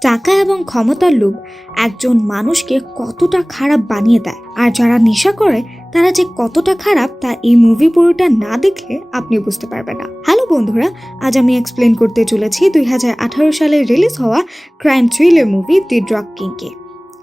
টাকা এবং ক্ষমতার লোভ একজন মানুষকে কতটা খারাপ বানিয়ে দেয়। আর যারা নেশা করে, তারা যে কতটা খারাপ তা এই মুভি পুরোটা না দেখলে আপনি বুঝতে পারবেন না। হ্যালো বন্ধুরা, আজ আমি এক্সপ্লেন করতে চলেছি দুই হাজার আঠারো সালে রিলিজ হওয়া crime thriller movie the drug কিংকে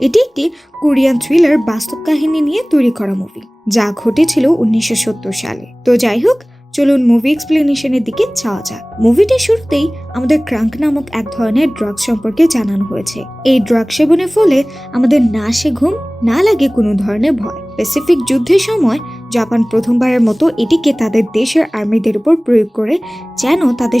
এটি একটি কোরিয়ান থ্রিলার বাস্তব কাহিনী নিয়ে তৈরি করা মুভি যা ঘটেছিল উনিশশো সত্তর সালে। তো যাই হোক চলুন মুভি এক্সপ্লেনেশনের দিকে যাওয়া যাক। মুভিটির শুরুতেই আমাদের ক্রাঙ্ক নামক এক ধরনের ড্রাগ সম্পর্কে জানানো হয়েছে। এই ড্রাগ সেবনের ফলে আমাদের না সে ঘুম, না লাগে কোনো ধরনের ভয়। প্যাসিফিক যুদ্ধের সময় জাপান প্রথমবারের মতো এটিকে তাদের দেশের আর্মিদের উপর প্রয়োগ করে, যেন তাদের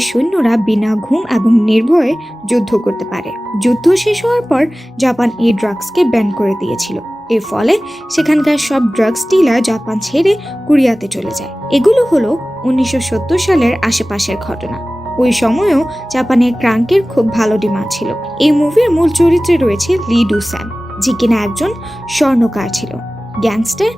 সৈন্যরা বিনা ঘুম এবং নির্ভয়ে যুদ্ধ করতে পারে। যুদ্ধ শেষ হওয়ার পর জাপান এই ড্রাগসকে ব্যান করে দিয়েছিল। এর ফলে সেখানকার সব ড্রাগস ডিলার জাপান ছেড়ে কোরিয়াতে চলে যায়। এগুলো হলো উনিশশো সত্তর সালের আশেপাশের ঘটনা। ওই সময়েও জাপানের ক্রাঙ্কের খুব ভালো ডিমান্ড ছিল। এই মুভির মূল চরিত্রে রয়েছে লি ডুস্যান যে কিনা একজন স্বর্ণকার ছিল। গ্যাংস্টার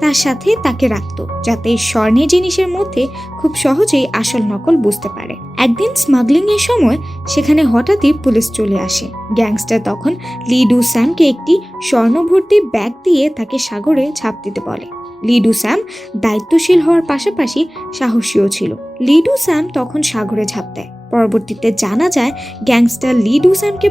তার সাথে তাকে রাখত, যাতে স্বর্ণের জিনিসের মধ্যে খুব সহজেই আসল নকল বুঝতে পারে। একদিন স্মাগলিং এর সময় সেখানে হঠাৎই পুলিশ চলে আসে। গ্যাংস্টার তখন লিডু স্যামকে একটি স্বর্ণ ভর্তি ব্যাগ দিয়ে তাকে সাগরে ঝাঁপ দিতে বলে। লিডু স্যাম দায়িত্বশীল হওয়ার পাশাপাশি সাহসীও ছিল। লিডু স্যাম তখন সাগরে ঝাঁপ দেয়। পরবর্তীতে জানা যায়, গ্যাংস্টার লিডু স্যামকে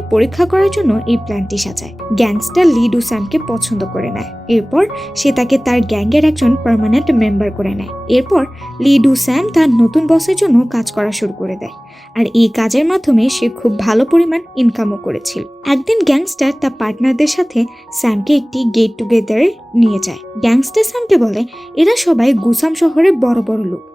পরীক্ষা করার জন্য এই প্ল্যানটি সাজায়। গ্যাংস্টার লিডু স্যামকে পছন্দ করে নেয়। এরপর সে তাকে তার গ্যাংয়ের একজন পার্মানেন্ট মেম্বার করে নেয়। এরপর লিডু স্যাম তার নতুন বসের জন্য কাজ করা শুরু করে দেয়। আর এই কাজের মাধ্যমে সে খুব ভালো পরিমাণ ইনকামও করেছিল। একদিন গ্যাংস্টার তার পার্টনারদের সাথে স্যামকে একটি গেট টুগেদারে নিয়ে যায়। গ্যাংস্টার স্যামকে বলে, এরা সবাই গুসাম শহরে বড় বড় লোক।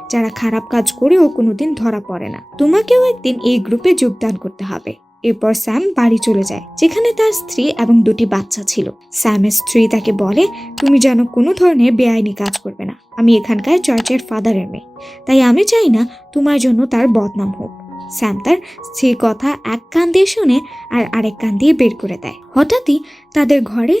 যারা খারাপ কাজ করেও কোনোদিন ধরা পড়ে না। তোমাকেও একদিন এই গ্রুপে যোগদান করতে হবে। এরপর স্যাম বাড়ি চলে যায়, যেখানে তার স্ত্রী এবং দুটি বাচ্চা ছিল। স্যামের স্ত্রী তাকে বলে, তুমি যেন কোনো ধরনের বেআইনি কাজ করবে না। আমি এখানকার চার্চের ফাদারের মেয়ে। তাই আমি চাই না তোমার জন্য তার বদনাম হোক। স্যাম তার স্ত্রীর কথা এক কান দিয়ে শুনে আর আরেক কান দিয়ে বের করে দেয়। হঠাৎই তাদের ঘরে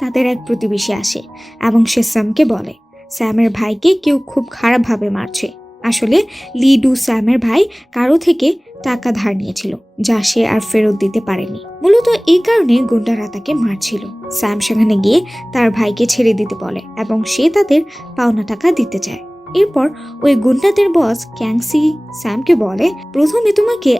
তাদের এক প্রতিবেশী আসে এবং সে স্যামকে বলে, স্যামের ভাইকে কেউ খুব খারাপভাবে মারছে। আসলে লিডু স্যামের ভাই কারও থেকে টাকা ধার নিয়েছিল, যা সে আর ফেরত দিতে পারেনি। মূলত এই কারণে গুন্ডারা তাকে মারছিল। স্যাম সেখানে গিয়ে তার ভাইকে ছেড়ে দিতে বলে এবং সে তাদের পাওনা টাকা দিতে চায়। এরপর ওই গুন্ডাদের বস ক্যাংসি স্যামকে বলে, প্রথমে তোমাকে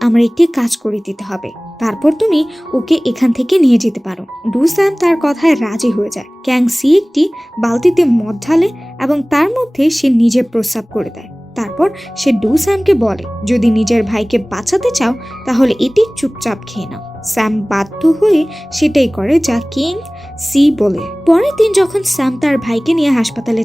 আমার একটি কাজ করে দিতে হবে। তারপর তুমি ওকে এখান থেকে নিয়ে যেতে পারো। ডু স্যাম তার কথায় রাজি হয়ে যায়। ক্যাংসি একটি বালতিতে মদ ঢালে এবং তার মধ্যে সে নিজে প্রস্রাব করে দেয়। তারপর সে ডু স্যামকে বলে, যদি নিজের ভাইকে বাঁচাতে চাও, তাহলে এটি চুপচাপ খেয়ে নাও। স্যাম বাধ্য হয়ে সেটাই করে যা কিং সি বলে। পরের দিন যখন স্যাম তার ভাইকে নিয়ে হাসপাতালে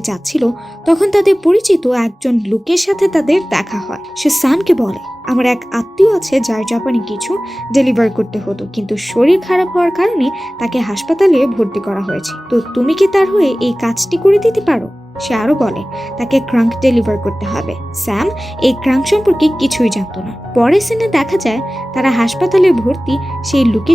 যাচ্ছিল, তখন তাদের পরিচিত একজন লোকের সাথে তাদের দেখা হয়। সে স্যামকে বলে, আমার এক আত্মীয় আছে যার জাপানে কিছু ডেলিভার করতে হতো, কিন্তু শরীর খারাপ হওয়ার কারণে তাকে হাসপাতালে ভর্তি করা হয়েছে। তো তুমি কি তার হয়ে এই কাজটি করে দিতে পারো? সে আরও বলে, তাকে ক্রাঙ্ক ডেলিভার করতে হবে। স্যাম এই ক্রাঙ্ক সম্পর্কে কিছুই জানতো না। পরের সিনে দেখা যায়, তারা হাসপাতালে ভর্তি, সেই লোকের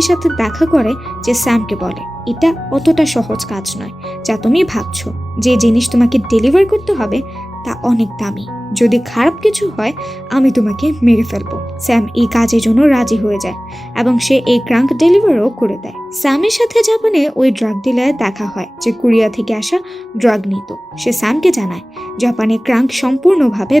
সাথে দেখা করে যে স্যামকে বলে, এটা অতটা সহজ কাজ নয়, যা তুমি ভাবছ। যে জিনিস তোমাকে ডেলিভার করতে হবে তা অনেক দামি। যদি খারাপ কিছু হয়, আমি তোমাকে মেরে ফেলব। স্যাম এই কাজের জন্য রাজি হয়ে যায় এবং সে এই ক্রাঙ্ক ডেলিভারও করে দেয়। স্যামের সাথে জাপানে ওই ড্রাগ ডিলার দেখা হয় যে কোরিয়া থেকে আসা ড্রাগ নিত। সে স্যামকে জানায়, জাপানে ক্রাঙ্ক সম্পূর্ণভাবে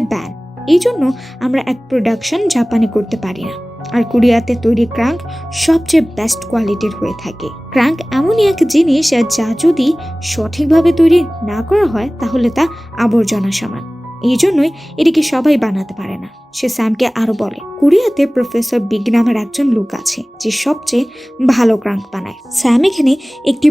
ব্যান। এই জন্য আমরা এক প্রোডাকশন জাপানে করতে পারি না। আর কোরিয়াতে তৈরি ক্রাঙ্ক সবচেয়ে বেস্ট কোয়ালিটির হয়ে থাকে। ক্রাঙ্ক এমনই এক জিনিস যা যদি সঠিকভাবে তৈরি না করা হয়, তাহলে তা আবর্জনা সমান। এই জন্যই এটিকে সবাই বানাতে পারে না। সে স্যামকে আরও বলে, কোরিয়াতে প্রফেসর বিগ নামের একজন লোক আছে, যে সবচেয়ে ভালো ক্রাঙ্ক বানায়। স্যাম এখানে একটি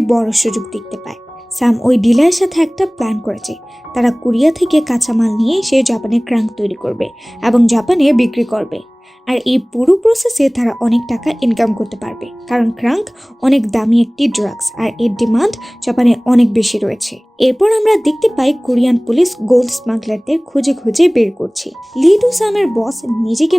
বড় সুযোগ দেখতে পায়। স্যাম ওই ডিলারের সাথে একটা প্ল্যান করেছে। তারা কোরিয়া থেকে কাঁচামাল নিয়ে সে জাপানে ক্রাঙ্ক তৈরি করবে এবং জাপানে বিক্রি করবে। আর এই পুরো প্রসেসে তারা অনেক টাকা ইনকাম করতে পারবে। কারণ ক্রাঙ্ক অনেক দামি একটি ড্রাগস আর এর ডিমান্ড জাপানে অনেক বেশি রয়েছে। এরপর আমরা দেখতে পাই কোরিয়ান পুলিশ গোল্ড স্মাগলারদের খুঁজে খুঁজে বের করছে। লি ডুসামের বস নিজেকে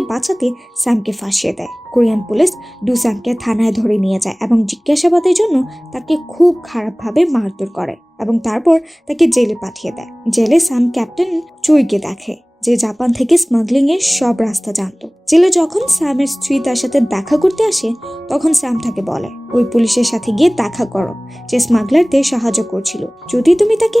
বাঁচাতে স্যামকে ফাঁসিয়ে দেয়। কোরিয়ান পুলিশ ডুসামকে থানায় ধরে নিয়ে যায় এবং জিজ্ঞাসাবাদের জন্য তাকে খুব খারাপভাবে মারধর করে এবং তারপর তাকে জেলে পাঠিয়ে দেয়। জেলে স্যাম ক্যাপ্টেন চুইকে দেখে। যে জাপান থেকে স্মাগলিং এর সব রাস্তা জানতো। জেলে যখন স্যামের স্ত্রী তার সাথে দেখা করতে আসে, তখন স্যাম তাকে বলে, ওই পুলিশের সাথে গিয়ে দেখা করো, যে স্মাগলারদের সাহায্য করছিল। যদি তুমি তাকে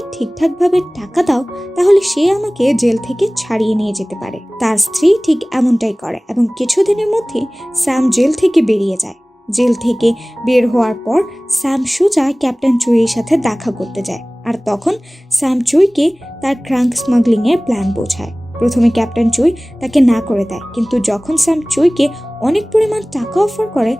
ঠিকঠাকভাবে টাকা দাও, তাহলে সে আমাকে জেল থেকে ছাড়িয়ে নিয়ে যেতে পারে। তার স্ত্রী ঠিক এমনটাই করে এবং কিছুদিনের মধ্যে স্যাম জেল থেকে বেরিয়ে যায়। জেল থেকে বের হওয়ার পর স্যাম সোজা ক্যাপ্টেন চুইয়ের সাথে দেখা করতে যায়। আর তখন স্যাম চুইকে তার ক্রাঙ্ক স্মাগলিং এর প্ল্যান বোঝায়। প্রথমে ক্যাপ্টেন চুই তাকে না করে দেয়। কিন্তু যখন স্যাম চুইকে অনেক পরিমাণ টাকা অফার করে,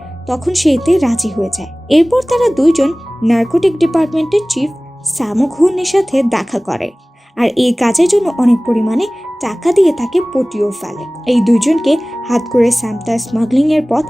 তখন সে এতে রাজি হয়ে যায়। এরপর তারা দুইজন নার্কোটিক ডিপার্টমেন্টের চিফ সামুঘুনের সাথে দেখা করে। আর এই কাজের জন্য অনেক পরিমাণে টাকা দিয়ে তাকে পটিয়েও ফেলে। এই দুইজনকে হাত করে স্যাম তার স্মাগলিং এর পথ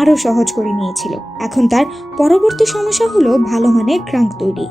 আরও সহজ করে নিয়েছিল। এখন তার পরবর্তী সমস্যা হলো ভালো মানের ক্রাঙ্ক তৈরি,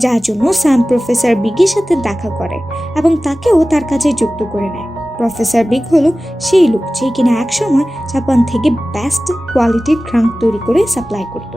যার জন্য স্যাম প্রফেসর বিগের সাথে দেখা করে এবং তাকেও তার কাজে যুক্ত করে নেয়। প্রফেসর বিগ হলো সেই লোক যে কিনা একসময় জাপান থেকে বেস্ট কোয়ালিটির ক্রাঙ্ক তৈরি করে সাপ্লাই করত।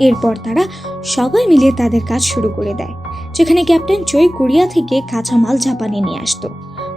এরপর তারা সবাই মিলে তাদের কাজ শুরু করে দেয়। যেখানে ক্যাপ্টেন চই কোরিয়া থেকে কাঁচামাল জাপানে নিয়ে আসতো।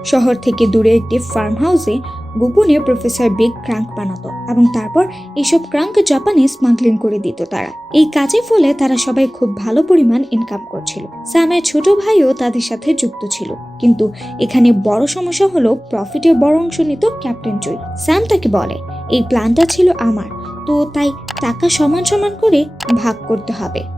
শহর থেকে দূরে একটি ফার্ম হাউসে গোপনে প্রফেসর বিগ ক্রাঙ্ক বানাতো এবং তারপর এইসব ক্রাঙ্ক জাপানে স্মাগলিং করে দিত তারা। এই কাজের ফলে তারা সবাই খুব ভালো পরিমাণ ইনকাম করছিল। স্যামের ছোট ভাইও তাদের সাথে যুক্ত ছিল। কিন্তু এখানে বড় সমস্যা হলো প্রফিটের বড় অংশ নিত ক্যাপ্টেন চই। স্যাম তাকে বলে, এই প্ল্যানটা ছিল আমার, তো তাই টাকা সমান সমান করে ভাগ করতে হবে।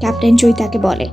ক্যাপ্টেন চই তাকে বলে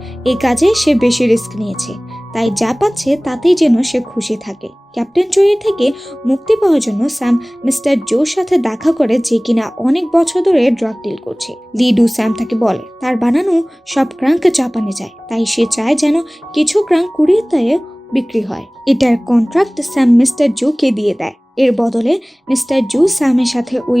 এই কাজে সে বেশি রিস্ক নিয়েছে, তাই যা পাচ্ছে তাতেই যেন সে খুশি থাকে। ক্যাপ্টেন চইয়ের থেকে মুক্তি পাওয়ার জন্য স্যাম মিস্টার জোর সাথে দেখা করে যে কিনা অনেক বছর ধরে ড্রাগ ডিল করছে। লিডু স্যাম তাকে বলে, তার বানানো সব ক্রাঙ্ক জাপানে যায়, তাই সে চায় যেন কিছু ক্রাঙ্ক কুড়িয়ে বিক্রি হয়। এটার কন্ট্রাক্ট স্যাম মিস্টার জোকে দিয়ে দেয়। এর বদলে মিস্টার জু স্যামের সাথে ওই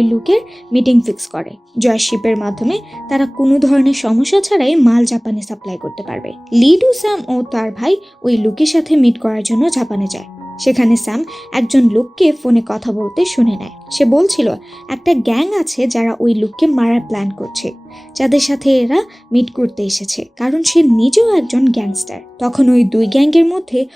লুকের মিটিং ফিক্স করে। জয় জয়শিপের মাধ্যমে তারা কোনো ধরনের সমস্যা ছাড়াই মাল জাপানে সাপ্লাই করতে পারবে। লিডু স্যাম ও তার ভাই ওই লুকের সাথে মিট করার জন্য জাপানে যায়। সেখানে স্যাম একজন লোককে ফোনে কথা বলতে শুনে নেয়। সে বলছিল, একটা গ্যাং আছে যারা ওই লোককে মারার প্ল্যান করছে, যাদের সাথে এরা মিট করতে এসেছে, কারণ সে নিজেও একজন গ্যাংস্টার। তখন ওই দুই গ্যাংয়ের মধ্যে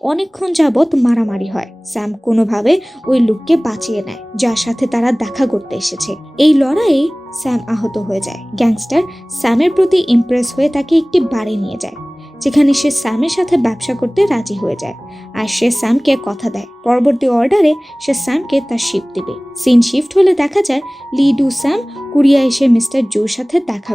অনেকক্ষণ যাবৎ মারামারি হয়। স্যাম কোনোভাবে ওই লোককে বাঁচিয়ে নেয়, যার সাথে তারা দেখা করতে এসেছে। এই লড়াইয়ে স্যাম আহত হয়ে যায়। গ্যাংস্টার স্যামের প্রতি ইমপ্রেস হয়ে তাকে একটি বাড়ি নিয়ে যায়। যেখানে সে স্যামের সাথে ব্যবসা করতে রাজি হয়ে যায়। আর সে স্যামকে কথা দেয়। পরবর্তী অর্ডারে সে স্যামকে তার শিফট দেবে। সিন শিফট হলে দেখা যায় লিডু স্যাম কুরিয়া এসে মিস্টার জুর সাথে দেখা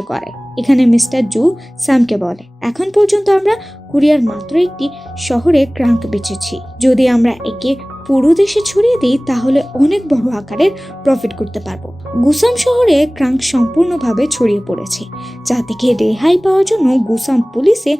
করে। এখানে মিস্টার জু স্যামকে বলে, এখন পর্যন্ত আমরা কুরিয়ার মাত্র একটি শহরে ক্রাঙ্ক বেচেছি। যদি আমরা একে পুরো দেশে ছড়িয়ে দিই, তাহলে অনেক বড় আকারের প্রফিট করতে পারব। গুসাম শহরে ক্রাঙ্ক সম্পূর্ণভাবে ছড়িয়ে পড়েছে। যা থেকে রেহাই পাওয়ার জন্য গুসাম পুলিশে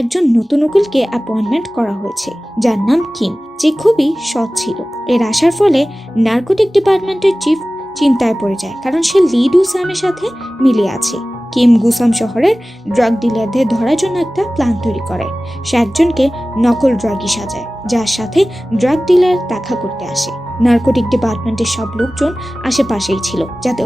একজন নতুন উকিলকে অ্যাপয়েন্টমেন্ট করা হয়েছে, যার নাম কিম, যে খুবই সৎ ছিল। এর আসার ফলে নার্কোটিক ডিপার্টমেন্টের চিফ চিন্তায় পড়ে যায়, কারণ সে লিডু স্যামের সাথে মিলে আছে। কিম গুসাম শহরের ড্রাগ ডিলারদের ধরার জন্য একটা প্ল্যান তৈরি করে। সে একজনকে নকল ড্রাগই সাজায়, যার সাথে ড্রাগ ডিলার দেখা করতে আসে। নার্কোটিক ডিপার্টমেন্টের সব লোকজন আশেপাশেই ছিল, যাতে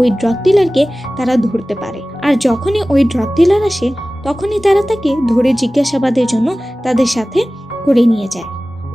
ওই ড্রাগ ডিলারকে তারা ধরতে পারে। আর যখনই ওই ড্রাগ ডিলার আসে তখনই তারা তাকে ধরে জিজ্ঞাসাবাদের জন্য তাদের সাথে করে নিয়ে যায়।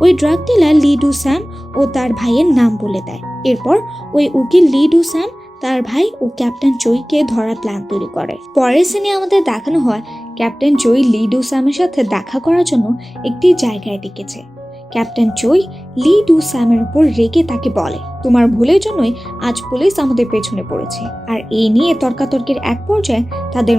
ওই ড্রাগ ডিলার লিডু স্যাম ও তার ভাইয়ের নাম বলে দেয়। এরপর ওই উকিল লিডু স্যাম তার ভাই ও ক্যাপ্টেন জয়কে ধরার প্ল্যান তৈরি করে। পরের সিনে আমাদের দেখানো হয়, ক্যাপ্টেন জয়ী লিডু স্যামের সাথে দেখা করার জন্য একটি জায়গায় ডেকেছে। ক্যাপ্টেন চই লিডু স্যামের উপর রেগে তাকে বলে, তোমার ভুলের জন্যই আজ পুলিশ আমাদের পেছনে পড়েছে। আর এই নিয়ে তর্কাতর্কের এক পর্যায়ে তাদের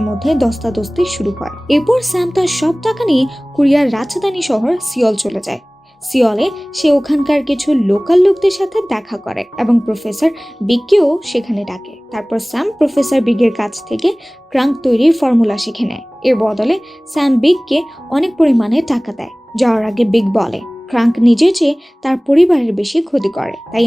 মধ্যে দস্তাদস্তি শুরু হয়। এরপর স্যাম তার সব টাকা নিয়ে কোরিয়ার রাজধানী শহর সিওল চলে যায়। সিওলে সে ওখানকার কিছু লোকাল লোকদের সাথে দেখা করে এবং প্রফেসর বিগকেও সেখানে ডাকে। তারপর স্যাম প্রফেসর বিগের কাছ থেকে ক্রাঙ্ক তৈরির ফর্মুলা শিখে নেয়। এর বদলে স্যাম বিগকে অনেক পরিমাণে টাকা দেয়। যাওয়ার আগে বিগ বলে ক্রাঙ্ক নিজে চেয়ে তার পরিবারের বেশি ক্ষতি করে, তাই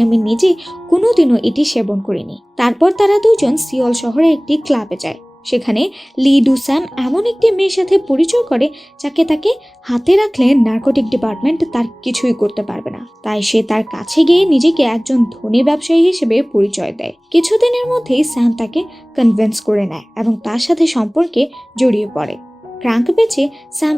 আমি নিজে কোনোদিনও এটি সেবন করিনি। তারপর তারা দুজন সিওল শহরে একটি ক্লাবে যায়। সেখানে লিডু স্যাম এমন একটি মেয়ের সাথে পরিচয় করে, যাকে তাকে হাতে রাখলে নার্কোটিক ডিপার্টমেন্ট তার কিছুই করতে পারবে না। তাই সে তার কাছে গিয়ে নিজেকে একজন ধনী ব্যবসায়ী হিসেবে পরিচয় দেয়। কিছুদিনের মধ্যেই স্যাম তাকে কনভিন্স করে নেয় এবং তার সাথে সম্পর্কে জড়িয়ে পড়ে। ক্রাঙ্ক বেচে স্যাম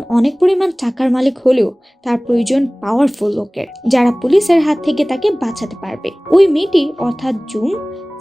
অনেক পরিমাণ টাকার মালিক হলেও তার প্রয়োজন পাওয়ারফুল লোকের, যারা পুলিশের হাত থেকে তাকে বাঁচাতে পারবে। ওই মেয়েটি অর্থাৎ জুম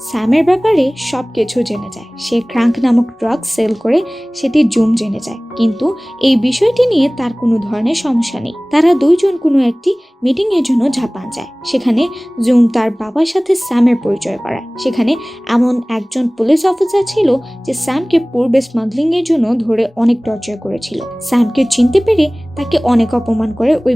স্যামের ব্যাপারে সব কিছু জেনে যায়। সে ক্রাঙ্ক নামক ড্রাগ সেল করে সেটি জুম জেনে যায়। কিন্তু এই বিষয়টি নিয়ে তার কোনো ধরনের সমস্যা নেই। তারা দুইজন কোনো একটি মিটিং এর জন্য জাপান যায়। সেখানে জুম তার বাবার সাথে স্যামের পরিচয় করায়। সেখানে এমন একজন পুলিশ অফিসার ছিল যে স্যামকে পূর্বে স্মাগলিং এর জন্য ধরে অনেক টর্চার করেছিল। স্যামকে চিনতে পেরে তাকে অনেক অপমান করে ওই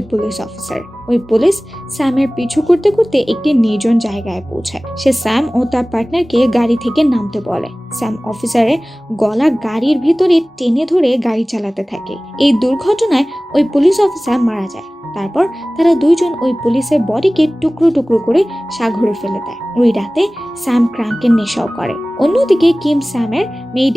পুলিশ অফিসার। ওই পুলিশ স্যামের পিছু করতে করতে একটি নির্জন জায়গায় পৌঁছায়। সে স্যাম ও তার পার্টনারকে গাড়ি থেকে নামতে বলে। স্যাম অফিসারের গলা গাড়ির ভিতরে টেনে ধরে গাড়ি চালাতে থাকে। এই দুর্ঘটনায় ওই পুলিশ অফিসার মারা যায়। তারপর তারা দুইজন ওই পুলিশের বডিকে টুকরো টুকরো করে সাগরে ফেলে দেয়। ওই রাতে স্যাম ক্রাঙ্কের নেশাও করে। অন্যদিকে কিম স্যামের মেড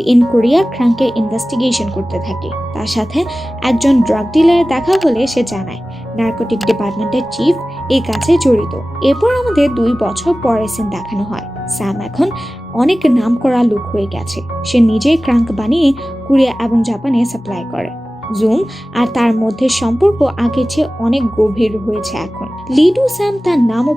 ইন কোরিয়া ক্রাঙ্কে ইনভেস্টিগেশন করতে থাকে। তার সাথে একজন ড্রাগ ডিলারের দেখা হলে সে জানায়, নার্কোটিক ডিপার্টমেন্টের চিফ এই কাজে জড়িত। এরপর আমাদের দুই বছর পরে সিন দেখানো হয়। স্যাম এখন অনেক নাম করা লোক হয়ে গেছে। সে নিজেই ক্রাঙ্ক বানিয়ে কোরিয়া এবং জাপানে সাপ্লাই করে। জুম আর তার মধ্যে সম্পর্ক আগের চেয়ে অনেক গভীর হয়েছে এখন। লিডু স্যাম তার নামও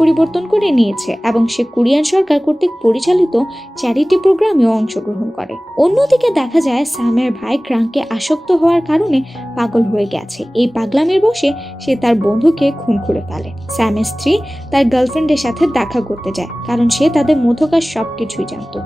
পরিবর্তন করে নিয়েছে এবং সে কোরিয়ান সরকার কর্তৃক পরিচালিত চ্যারিটি প্রোগ্রামেও অংশগ্রহণ করে। অন্যদিকে দেখা যায় স্যামের ভাই ক্রাঙ্কে আসক্ত হওয়ার কারণে পাগল হয়ে গেছে। এই পাগলামের বসে সে তার বন্ধুকে খুন করে ফেলে। স্যামের স্ত্রী তার গার্লফ্রেন্ডের সাথে দেখা করতে যায়, কারণ সে তাদের মধ্যকার সবকিছুই জানতো।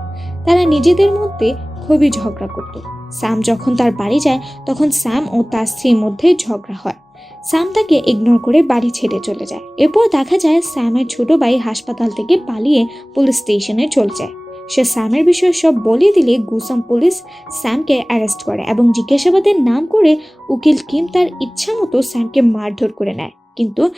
তারা নিজেদের মধ্যে খুবই ঝগড়া করত। স্যাম যখন তার বাড়ি যায়, তখন স্যাম ও তার স্ত্রীর মধ্যে ঝগড়া হয়। স্যাম তাকে ইগনোর করে বাড়ি ছেড়ে চলে যায়। এরপর দেখা যায় স্যামের ছোট ভাই হাসপাতাল থেকে পালিয়ে পুলিশ স্টেশনে চলে যায়। সে স্যামের বিষয়ে সব বলে দিলে গুসাম পুলিশ স্যামকে অ্যারেস্ট করে এবং জিজ্ঞাসাবাদের নাম করে উকিল কিম তার ইচ্ছা মতো স্যামকে মারধর করে নেয়। কিন্তু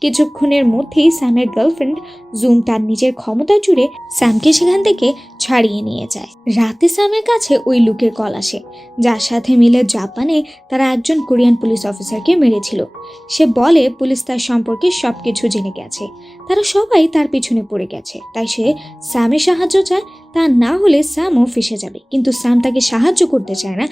কিছুক্ষণের মধ্যেই স্যামের গার্লফ্রেন্ড জুম তার নিজের ক্ষমতা জুড়ে স্যামকে সেখান থেকে ছাড়িয়ে নিয়ে যায়। রাতে স্যামের কাছে ওই লুকের কল আসে, যার সাথে মিলে জাপানে তারা একজন কোরিয়ান পুলিশ অফিসারকে মেরেছিল। সে বলে, পুলিশ তার সম্পর্কে সবকিছু জেনে গেছে। তারা সবাই তার পিছনে পড়ে গেছে। তাই সে স্যামের সাহায্য চায়। তা না হলে স্যামও ফেসে যাবে। কিন্তু স্যাম তাকে সাহায্য করতে চায় না,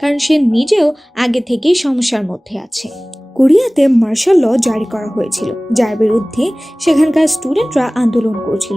কারণ সে নিজেও আগে থেকেই সমস্যার মধ্যে আছে। কোরিয়াতে মার্শাল ল জারি করা হয়েছিল, যার বিরুদ্ধে সেখানকার স্টুডেন্টরা আন্দোলন করছিল।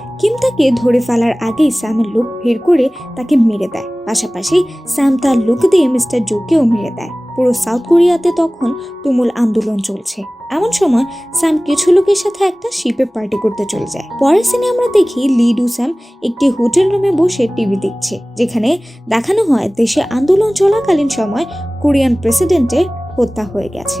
কিম তাকে ধরে ফেলার আগেই স্যামের লুক বের করে তাকে মেরে দেয়। পাশাপাশি স্যাম তার লুক দিয়ে মিস্টার জোকেও মেরে দেয়। পুরো সাউথ কোরিয়াতে তখন তুমুল আন্দোলন চলছে। এমন সময় স্যাম কিছু লোকের সাথে একটা শিপে পার্টি করতে চলে যায়। পরের সিনে আমরা দেখি লিডু স্যাম একটি হোটেল রুমে বসে টিভি দেখছে, যেখানে দেখানো হয় দেশে আন্দোলন চলাকালীন সময় কোরিয়ান প্রেসিডেন্টের হত্যা হয়ে গেছে।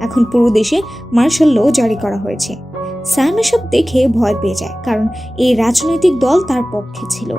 এখন পুরো দেশে মার্শাল ল জারি করা হয়েছে। স্যাম এসব দেখে ভয় পেয়ে যায়, কারণ এই রাজনৈতিক দল তার পক্ষে ছিল।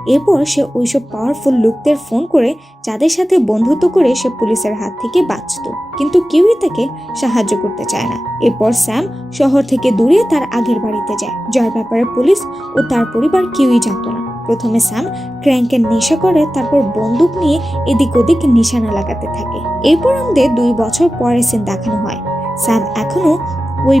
এরপর সে ওইসব পাওয়ারফুল লোকদের ফোন করে যাদের সাথে বন্ধুত্ব করে সে পুলিশের হাত থেকে বাঁচত। কিন্তু কেউই তাকে সাহায্য করতে চায় না। এরপর স্যাম শহর থেকে দূরে তার আগের বাড়িতে যায়, যার ব্যাপারে পুলিশ ও তার পরিবার কেউই জানতো না। প্রথমে স্যাম ক্র্যাঙ্কের নেশা করে, তারপর বন্দুক নিয়ে এদিক ওদিক নিশানা লাগাতে থাকে। এরপর আমাদের দুই বছর পরে সিন দেখানো হয়। স্যাম এখনও ওই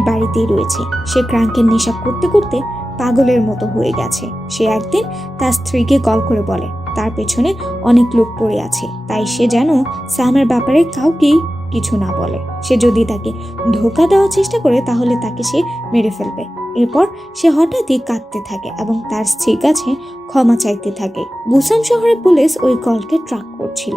বাড়িতেই রয়েছে। সে ক্র্যাঙ্কের নেশা করতে করতে পাগলের মতো হয়ে গেছে। সে একদিন তার স্ত্রীকে কল করে বলে, তার পেছনে অনেক লোক পড়ে আছে। তাই সে যেন স্যামের ব্যাপারে কাউকেই কিছু না বলে। সে যদি তাকে ধোকা দেওয়ার চেষ্টা করে, তাহলে তাকে সে মেরে ফেলবে। এরপর সে হঠাৎই কাঁদতে থাকে এবং তার স্ত্রীর কাছে ক্ষমা চাইতে থাকে। বুসান শহরে পুলিশ ওই কলকে ট্রাক করছিল।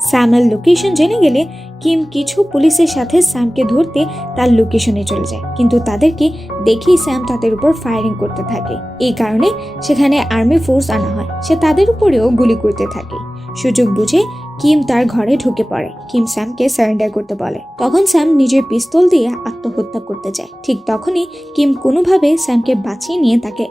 স্যামের লোকেশন জেনে গেলে কিম কিছু পুলিশের সাথে স্যামকে ধরতে তার লোকেশনে চলে যায়। কিন্তু তাদেরকে দেখেই স্যাম তাদের উপর ফায়ারিং করতে থাকে। এই কারণে সেখানে আর্মি ফোর্স আনা হয়। সে তাদের উপরেও গুলি করতে থাকে। সুযোগ বুঝে কিম তার ঘরে ঢুকে পড়ে। কিম স্যামকে সারেন্ডার করতে বলে। তখন স্যাম নিজের পিস্তল দিয়ে আত্মহত্যা করতে যায়। ঠিক তখনই কিম কোনোভাবে স্যামকে বাঁচিয়ে নিয়ে তাকে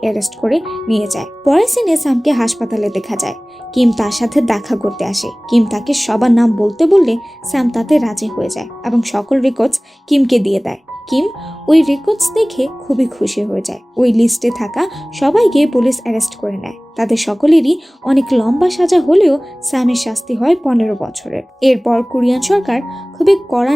অ্যারেস্ট করে নিয়ে যায়। পরের সিনে স্যামকে হাসপাতালে দেখা যায়। কিম তার সাথে দেখা করতে আসে। কিম তাকে সবার নাম বলতে বললে স্যাম তাতে রাজি হয়ে যায় এবং সকল রেকর্ডস কিমকে দিয়ে দেয়। কিম ওই রেকর্ডস দেখে খুবই খুশি হয়ে যায়। ওই লিস্টে থাকা সবাইকে পুলিশ অ্যারেস্ট করে নেয়। তাদের সকলেরই অনেক লম্বা সাজা হলেও স্যামের শাস্তি হয় পনেরো বছরের। এরপর কোরিয়ান সরকার খুবই কড়া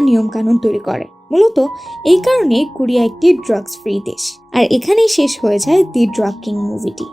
নিয়মকানুন তৈরি করে। মূলত এই কারণে কোরিয়া একটি ড্রাগস ফ্রি দেশ। আর এখানেই শেষ হয়ে যায় দি ড্রাগ কিং মুভিটি